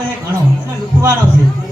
હે ઘણો લૂંટવાનો છે.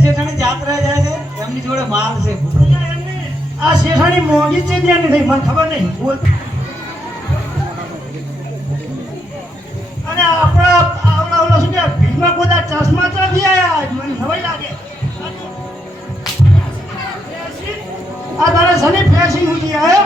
અરે શેઠ શેઠ ને શેઠાણી જાત્રા જાય છે એમની જોડે માલ છે આ શેઠાણી મોંઘી છે ત્યાં નથી મને ખબર નહીં. બોલ. અને આપણા આવડા ઓલા શું કે ભીમમાં બધા ચશ્મા ચાલી આયા મને ખબર લાગે. આ તારે સની ફેશન હુજી હે?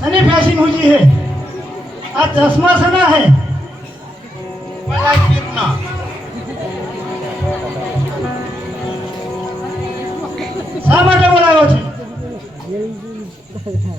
સની ફેશન હુજી હે? આ ચશ્મા સના હે. શા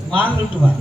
માલ લૂંટવા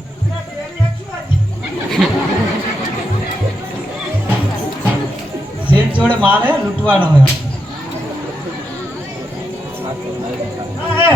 શેઠ જોડે માલ હે લૂંટવાનો હોય હા, હે.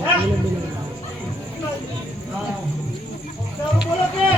હે? ચાલો, બોલો કે?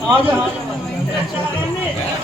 હાજે, હાજે.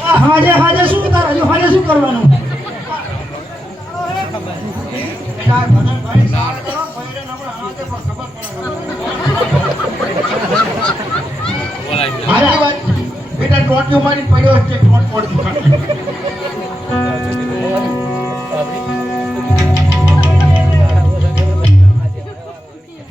આ હાજે હાજે શું તારે હજુ હાજે શું કરવાનું બેટા ટોટિયો પડ્યો છે ટોટ પડતી.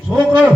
છોકરો,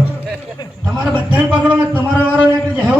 તમારે બધાને પકડો ને તમારા વારો જાય હો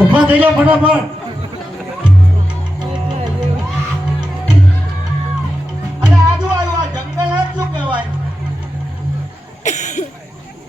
ઊભા થઈ જાઓ ફટાફટ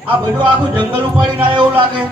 આ શું બધું આખું જંગલ ઉપાડીને આવ્યો એવું લાગે.